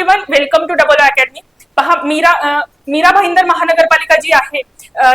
Everyone welcome to double academy पहा मीरा मीरा भाईंदर महानगरपालिका जी आहे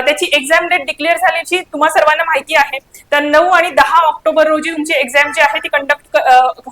त्याची एक्झाम डेट डिक्लेअर झाल्याची तुम्हा सर्वांना माहिती आहे. तर नऊ आणि दहा ऑक्टोबर रोजी तुमची एक्झाम जी आहे ती कंडक्ट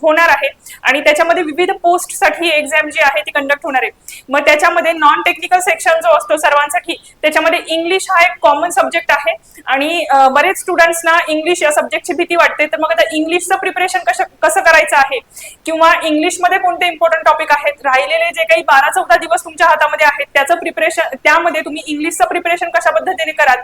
होणार आहे. आणि त्याच्यामध्ये विविध पोस्टसाठी एक्झाम जी आहे ती कंडक्ट होणार आहे मग त्याच्यामध्ये नॉन टेक्निकल सेक्शन जो असतो सर्वांसाठी त्याच्यामध्ये इंग्लिश हा एक कॉमन सब्जेक्ट आहे. आणि बरेच स्टुडंट्सना इंग्लिश या सब्जेक्टची भीती वाटते. तर मग आता इंग्लिशचं प्रिपरेशन कसं कसं करायचं आहे? किंवा इंग्लिशमध्ये कोणते इम्पॉर्टंट टॉपिक आहेत? राहिलेले जे काही बारा चौदा दिवस तुमच्या हातामध्ये आहेत त्याचं प्रिपरेशन त्यामध्ये तुम्ही इंग्लिशचं प्रिपरेशन कशा पद्धतीने कराल?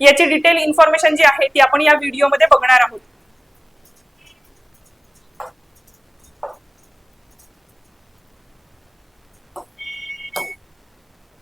याची डिटेल इन्फॉर्मेशन जी आहे ती आपण या व्हिडिओमध्ये बघणार आहोत.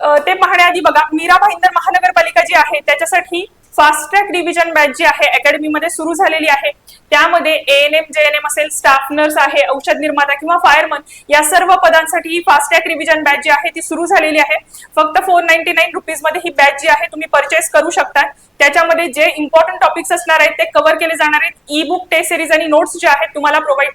ते पाहण्याआधी बघा मीरा भाईंदर महानगरपालिका जी आहे त्याच्यासाठी फास्ट ट्रॅक डिव्हिजन बॅच जी आहे अकॅडमीमध्ये सुरू झालेली आहे. त्यामध्ये एएनएम जे एन एम असेल स्टाफ नर्स आहे औषध निर्माता किंवा फायरमन या सर्व पदांसाठी ही फास्ट ट्रॅक रिव्हिजन बॅच जी आहे ती सुरू झालेली आहे. फक्त फोर नाईन्टी नाईन रुपीजमध्ये ही बॅच जी आहे तुम्ही परचेस करू शकता. त्याच्यामध्ये जे इम्पॉर्टंट टॉपिक्स असणार आहेत ते कव्हर केले जाणार आहेत. ई बुक टेस्ट सिरीज आणि नोट्स जे आहेत तुम्हाला प्रोव्हाइड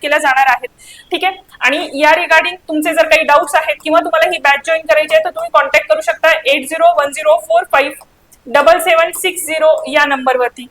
केल्या जाणार आहेत. ठीक आहे? आणि या रिगार्डिंग तुमचे जर काही डाऊट्स आहेत किंवा तुम्हाला ही बॅच जॉईन करायची आहे तर तुम्ही कॉन्टॅक्ट करू शकता. Eight zero one zero four five double seven six zero या नंबरवरती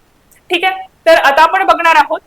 ठीक आहे? तर आता आपण बघणार आहोत.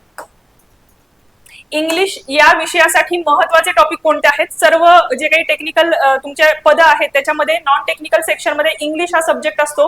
इंग्लिश या विषयासाठी महत्त्वाचे टॉपिक कोणते आहेत? सर्व जे काही टेक्निकल तुमचे पद आहेत त्याच्यामध्ये नॉन टेक्निकल सेक्शनमध्ये इंग्लिश हा सब्जेक्ट असतो.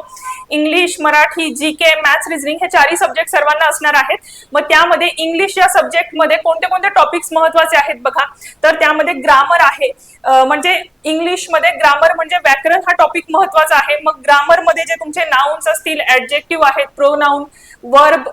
English Marathi G K maths reasoning हे चारही सब्जेक्ट सर्वांना असणार आहेत. मग त्यामध्ये इंग्लिश या सब्जेक्टमध्ये कोणते कोणते टॉपिक्स महत्त्वाचे आहेत बघा. तर त्यामध्ये ग्रामर आहे. म्हणजे इंग्लिशमध्ये ग्रामर म्हणजे व्याकरण हा टॉपिक महत्त्वाचा आहे. मग ग्रामरमध्ये जे तुमचे नाउन्स असतील ऍडजेक्टिव्ह आहेत प्रोनाऊन वर्ब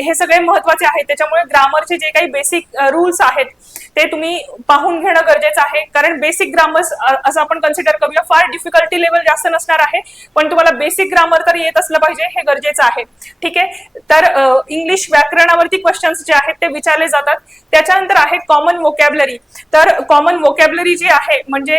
हे सगळे महत्त्वाचे आहेत. त्याच्यामुळे ग्रामरचे जे काही बेसिक रूल्स आहेत ते तुम्ही पाहून घेणं गरजेचं आहे. कारण बेसिक ग्रामर असं आपण कन्सिडर करूया फार डिफिकल्टी लेवल जास्त नसणार आहे. पण तुम्हाला बेसिक ग्रामर तर येत असलं पाहिजे हे गरजेचं आहे. ठीक आहे? तर इंग्लिश व्याकरणावरती क्वेश्चन्स जे आहेत ते विचारले जातात. त्याच्यानंतर आहे कॉमन वोकॅबलरी तर कॉमन वोकॅबलरी जी आहे म्हणजे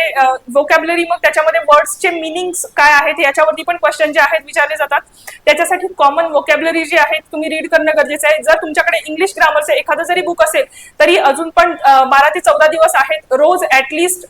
वोकॅबलरी मग त्याच्यामध्ये वर्ड्सचे मिनिंग्स काय आहेत याच्यावरती पण क्वेश्चन जे आहेत विचारले जातात. त्याच्यासाठी कॉमन वोकॅबलरी जी आहे तुम्ही रीड करणं गरजेचं आहे. जर तुमच्याकडे इंग्लिश ग्रामरचं एखादं जरी बुक असेल तरी अजून पण बारा ते चौदा दिवस आहेत. रोज ऍटलिस्ट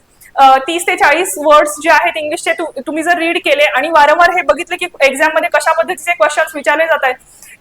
तीस ते चाळीस वर्ड्स जे आहेत इंग्लिशचे तुम्ही जर रीड केले आणि वारंवार हे बघितलं की एक्झाममध्ये कशा पद्धतीचे क्वेश्चन्स विचारले जात आहेत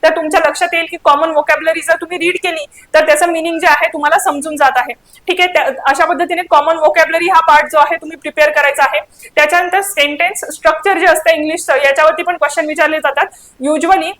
तर तुमच्या लक्षात येईल की कॉमन वोकॅबलरी जर तुम्ही रीड केली तर त्याचं मिनिंग जे आहे तुम्हाला समजून जात आहे. ठीक आहे? त्या- अशा पद्धतीने कॉमन वोकॅबलरी हा पार्ट जो आहे तुम्ही प्रिपेअर करायचा आहे. त्याच्यानंतर सेंटेन्स स्ट्रक्चर जे असतं इंग्लिशचं याच्यावरती पण क्वेश्चन विचारले जातात. युजली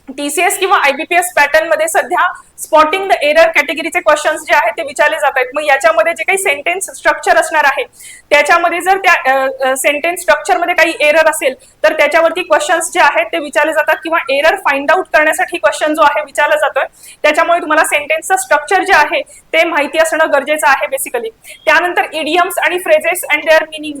टीसीएस किंवा आयबीपीएस पॅटर्नमध्ये सध्या स्पॉटिंग द एरर कॅटेगरीचे क्वेश्चन्स जे आहेत ते विचारले जात आहेत. मग याच्यामध्ये जे काही सेंटेन्स स्ट्रक्चर असणार आहे त्याच्यामध्ये जर त्या सेंटेन्स स्ट्रक्चरमध्ये काही एरर असेल तर त्याच्यावरती क्वेश्चन्स जे आहेत ते विचारले जातात किंवा एरर फाइंड आउट करण्यासाठी क्वेश्चन जो आहे विचारला जातोय. त्याच्यामुळे तुम्हाला सेंटेन्सचं स्ट्रक्चर जे आहे ते माहिती असणं गरजेचं आहे बेसिकली त्यानंतर इडियम्स आणि फ्रेजेस अँड देअर मिनिंग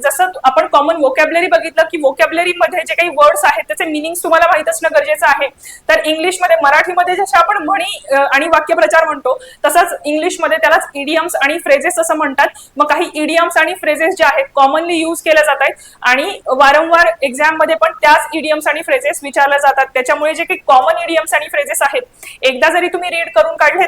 जसं आपण कॉमन वोकॅबलरी बघितलं की वोकॅबलरी मध्ये जे काही वर्ड्स आहेत त्याचे मिनिंग तुम्हाला माहीत असणं गरजेचं आहे. तर इंग्लिशमध्ये मराठीमध्ये जसे आपण म्हणी आणि वाक्यप्रचार म्हणतो तसंच इंग्लिशमध्ये त्यालाच इडियम्स आणि फ्रेजेस असं म्हणतात. मग काही इडियम्स आणि फ्रेजेस जे आहेत कॉमनली यूज केल्या जात आहेत. आणि वारंवार एक्झाममध्ये पण त्याच इडियम्स आणि फ्रेजेस विचारल्या जातात. त्याच्यामुळे जे काही कॉमन इडियम्स आणि फ्रेजेस आहेत एकदा जरी तुम्ही रीड करून काढले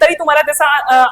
तरी तुम्हाला त्याचा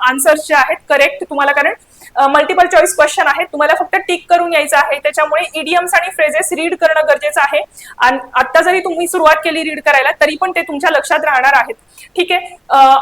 आन्सर्स जे आहेत करेक्ट तुम्हाला कारण मल्टिपल चॉईस क्वेश्चन आहेत. तुम्हाला फक्त टिक करून यायचं आहे. त्याच्यामुळे इडियम्स आणि फ्रेजेस रीड करणं गरजेचं आहे. आणि आता जरी तुम्ही सुरुवात केली रीड करायला तरी पण ते तुमच्या लक्षात राहणार आहेत. ठीक आहे?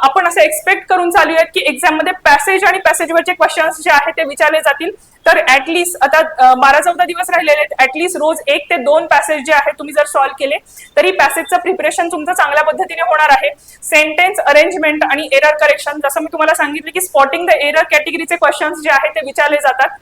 आपण असं एक्सपेक्ट करून चालू की एक्झाममध्ये पॅसेज आणि पॅसेजवरचे क्वेश्चन्स जे आहेत ते विचारले जातील. तर ऍटलिस्ट आता बारा चौदा दिवस राहिलेले आहेत. ऍटलिस्ट रोज एक ते दोन पॅसेज जे आहेत तुम्ही जर सॉल्व्ह केले तरी पॅसेजचं प्रिपरेशन तुमचं चांगल्या पद्धतीने होणार आहे. सेंटेन्स अरेंजमेंट आणि एरर करेक्शन जसं मी तुम्हाला सांगितलं की स्पॉटिंग द एरर कॅटेगरीचे क्वेश्चन्स जे आहेत ते विचारले जातात.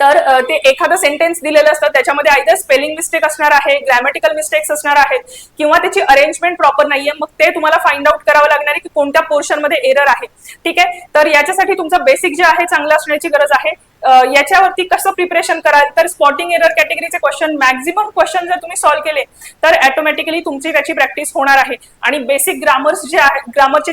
तर ते एखादं सेंटेन्स दिलेलं असतं त्याच्यामध्ये आयदर स्पेलिंग मिस्टेक असणार आहे ग्रॅमॅटिकल मिस्टेक्स असणार आहेत किंवा त्याची अरेंजमेंट प्रॉपर नाहीये मग ते तुम्हाला फाइंड आउट करावं लागणार आहे की कोणत्या पोर्शनमध्ये एरर आहे. ठीक आहे? तर याच्यासाठी तुमचं बेसिक जे आहे चांगलं असण्याची गरज आहे. याच्यावरती कसं प्रिपरेशन कराल? तर स्पॉटिंग एरर कॅटेगरीचे क्वेश्चन मॅक्झिमम क्वेश्चन जर तुम्ही सॉल्व्ह केले तर ऑटोमॅटिकली तुमची त्याची प्रॅक्टिस होणार आहे. आणि बेसिक ग्रामर्स जे आहे ग्रामरचे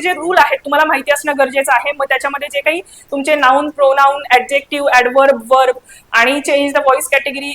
जे रूल आहेत तुम्हाला माहिती असणं गरजेचं आहे. मग त्याच्यामध्ये जे काही तुमचे noun pronoun adjective adverb verb आणि चेंज द व्हॉइस कॅटेगरी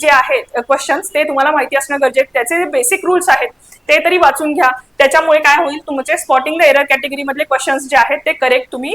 जे आहेत क्वेश्चन्स ते तुम्हाला माहिती असणं गरजेचं त्याचे जे बेसिक रूल्स आहेत ते तरी वाचून घ्या. त्याच्यामुळे काय होईल तुमचे स्पॉटिंग द एरर कॅटेगरीमधले क्वेश्चन्स जे आहेत ते करेक्ट तुम्ही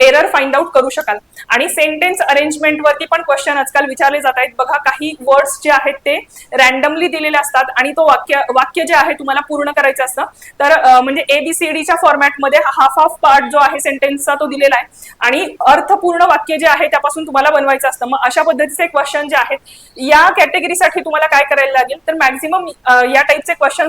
एरर फाइंड आउट करू शकाल. आणि सेंटेन्स अरेंजमेंट वरती पण क्वेश्चन आजकाल विचारले जात आहेत. बघा काही वर्ड्स जे आहेत ते रॅन्डमली दिलेले असतात आणि तो वाक्य वाक्य जे आहे तुम्हाला पूर्ण करायचं असतं. तर म्हणजे एबीसीडीच्या फॉर्मॅटमध्ये हाफ हाफ पार्ट जो आहे सेंटेन्सचा तो दिलेला आहे. आणि अर्थपूर्ण वाक्य जे आहे त्यापासून तुम्हाला बनवायचं असतं. मग अशा पद्धतीचे क्वेश्चन जे आहेत या कॅटेगरीसाठी तुम्हाला काय करायला लागेल? तर मॅक्झिमम या टाईपचे क्वेश्चन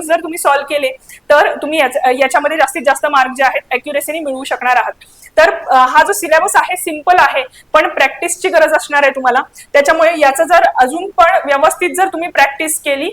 जर तुम्ही सॉल्व्ह केले तर तुम्ही याच्यामध्ये जास्तीत जास्त मार्क जे आहेत अॅक्युरेसीने मिळवू शकणार आहात. तर हा जो सिलेबस आहे सिंपल आहे पण प्रॅक्टिसची गरज असणार आहे तुम्हाला. त्याच्यामुळे याचं जर अजून पण व्यवस्थित जर तुम्ही प्रॅक्टिस केली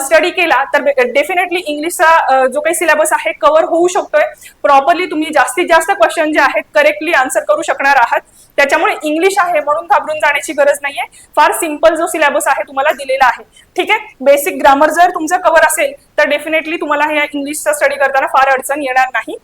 स्टडी केला तर डेफिनेटली इंग्लिशचा जो काही सिलेबस आहे कव्हर होऊ शकतोय. प्रॉपरली तुम्ही जास्तीत जास्त क्वेश्चन जे आहेत करेक्टली आन्सर करू शकणार आहात. त्याच्यामुळे इंग्लिश आहे म्हणून घाबरून जाण्याची गरज नाहीये. फार सिंपल जो सिलेबस आहे तुम्हाला दिलेला आहे. ठीक आहे? बेसिक ग्रामर जर तुमचं कव्हर असेल तर डेफिनेटली तुम्हाला या इंग्लिशचा स्टडी करताना फार अडचण येणार नाही.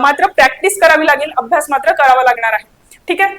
मात्र प्रॅक्टिस करावी लागेल अभ्यास मात्र करावा लागणार आहे. ठीक आहे?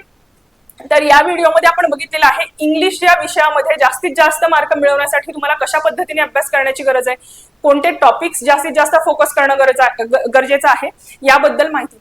तर या व्हिडिओमध्ये आपण बघितलेलं आहे इंग्लिश या विषयामध्ये जास्तीत जास्त मार्क मिळवण्यासाठी तुम्हाला कशा पद्धतीने अभ्यास करण्याची गरज आहे कोणते टॉपिक्स जास्तीत जास्त फोकस करणं गरज गरजेचं आहे याबद्दल माहिती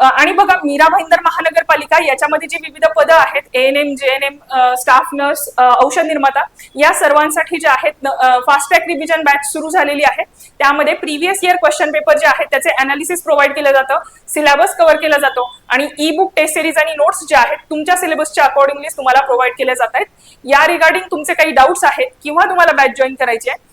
आणि बघा मीरा भाईंदर महानगरपालिका याच्यामध्ये जी विविध पदं आहेत A N M G N M staff nurse औषध निर्माता या सर्वांसाठी जे आहेत फास्ट ट्रॅक रिव्हिजन बॅच सुरू झालेली आहे. त्यामध्ये प्रिव्हियस इयर क्वेश्चन पेपर जे आहेत त्याचे अनालिसिस प्रोव्हाइड केलं जातं सिलेबस कव्हर केला जातो आणि ई बुक टेस्ट सिरीज आणि नोट्स जे आहेत तुमच्या सिलेबसच्या अकॉर्डिंगली तुम्हाला प्रोव्हाइड केल्या जात आहेत. या रिगार्डिंग तुमचे काही डाऊट्स आहेत किंवा तुम्हाला बॅच जॉईन करायची आहे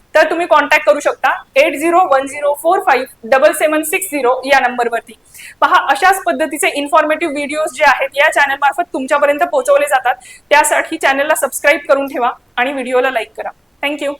तर तुम्ही कॉन्टॅक्ट करू शकता. Eight zero one zero four five double seven six zero या नंबरवरती पहा अशाच पद्धतीचे इन्फॉर्मेटिव्ह व्हिडिओज जे आहेत या चॅनल मार्फत तुमच्यापर्यंत पोहोचवले जातात. त्यासाठी चॅनलला सबस्क्राईब करून ठेवा आणि व्हिडिओला लाईक करा. थँक्यू